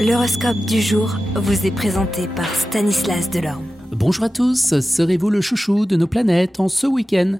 L'horoscope du jour vous est présenté par Stanislas Delorme. Bonjour à tous, serez-vous le chouchou de nos planètes en ce week-end?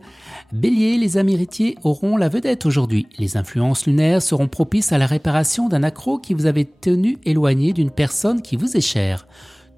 Bélier, les améritiers auront la vedette aujourd'hui. Les influences lunaires seront propices à la réparation d'un accro qui vous avait tenu éloigné d'une personne qui vous est chère.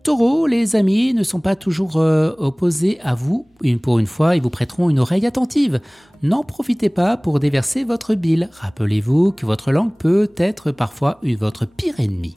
Taureau, les amis ne sont pas toujours euh, opposés à vous. Une pour une fois, ils vous prêteront une oreille attentive. N'en profitez pas pour déverser votre bile. Rappelez-vous que votre langue peut être parfois votre pire ennemi.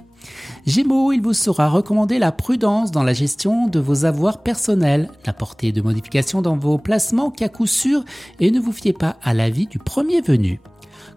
Gémeaux, il vous sera recommandé la prudence dans la gestion de vos avoirs personnels. N'apportez de modifications dans vos placements qu'à coup sûr et ne vous fiez pas à l'avis du premier venu.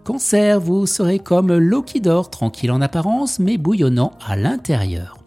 Cancer, vous serez comme l'eau qui dort, tranquille en apparence mais bouillonnant à l'intérieur.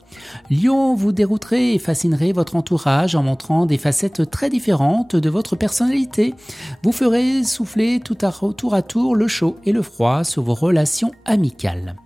Lion, vous dérouterez et fascinerez votre entourage en montrant des facettes très différentes de votre personnalité. Vous ferez souffler tout à, tour à tour le chaud et le froid sur vos relations amicales.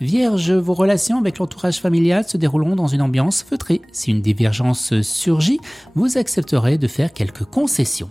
Vierge, vos relations avec l'entourage familial se dérouleront dans une ambiance feutrée. Si une divergence surgit, vous accepterez de faire quelques concessions.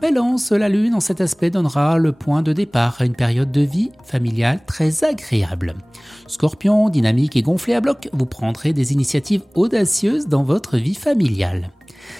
Balance, la Lune en cet aspect donnera le point de départ à une période de vie familiale très agréable. Scorpion, dynamique et gonflé à bloc, vous prendrez des initiatives audacieuses dans votre vie familiale.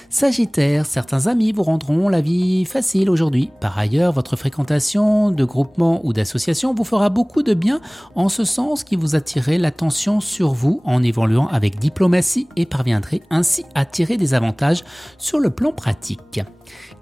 Sagittaire, certains amis vous rendront la vie facile aujourd'hui. Par ailleurs, votre fréquentation de groupements ou d'associations vous fera beaucoup de bien en ce sens qui vous attirez l'attention sur vous en évoluant avec diplomatie et parviendrez ainsi à tirer des avantages sur le plan pratique.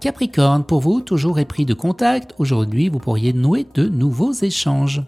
Capricorne, pour vous, toujours épris de contact, aujourd'hui vous pourriez nouer de nouveaux échanges.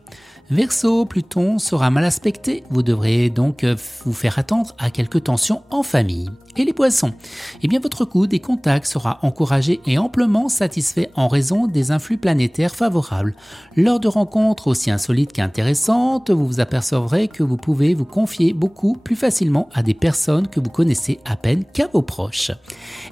Verseau, Pluton sera mal aspecté, vous devrez donc euh, vous faire attendre à quelques tensions en famille. Et les poissons? Eh bien votre coup des contacts sera encouragé et amplement satisfait en raison des influx planétaires favorables. Lors de rencontres aussi insolites qu'intéressantes, vous vous apercevrez que vous pouvez vous confier beaucoup plus facilement à des personnes que vous connaissez à peine qu'à vos proches.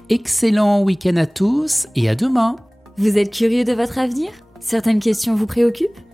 Excellent week-end à tous et à demain Vous êtes curieux de votre avenir? Certaines questions vous préoccupent?